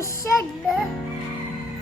ദോശയുണ്ട്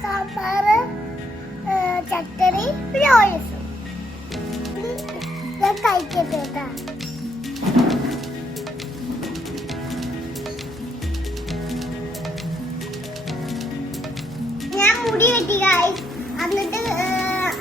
സാമ്പാർ ചട്ടണി പിന്നെ ഓയസ്. ഞാൻ കഴിക്കട്ടെ കേട്ടാ. ഞാൻ മുടി വെട്ടി കായി എന്നിട്ട്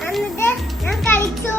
എന്നിട്ട് ഞാൻ കളിച്ചു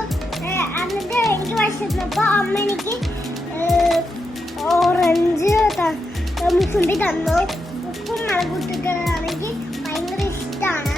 എന്നിട്ട് എനിക്ക് വിശന്നപ്പോൾ അമ്മ എനിക്ക് ഓറഞ്ച് മുസുണ്ടി തന്നു. ഉപ്പും മുളകുട്ടിട്ടാണെങ്കിൽ ഭയങ്കര ഇഷ്ടമാണ്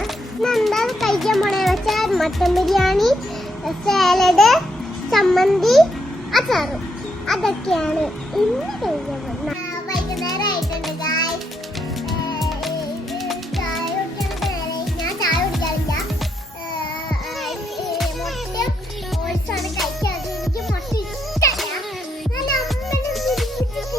എന്താണ് കഴിക്കാൻ പോണേ വെച്ചാൽ മട്ടൻ ബിരിയാണി സാലഡ് ചമ്മന്തി അച്ചാറ്. അതൊക്കെയാണ് ഇന്ന് കഴിക്കാൻ പോകുന്നത്.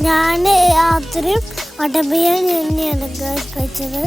ഞാൻ അടബിയ ബിരിയാണി തന്നെയാണ് കഴിച്ചത്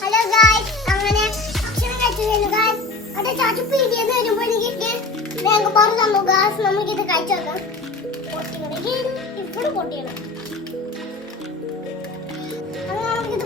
ഹലോ ഗായ്സ് അങ്ങനെ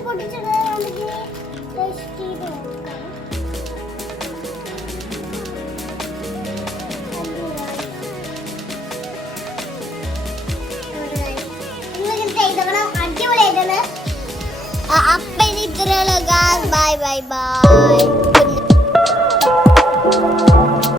പൊട്ടിച്ചത് നമുക്ക് అప్పని ఇద్దరు బై బై బాయ్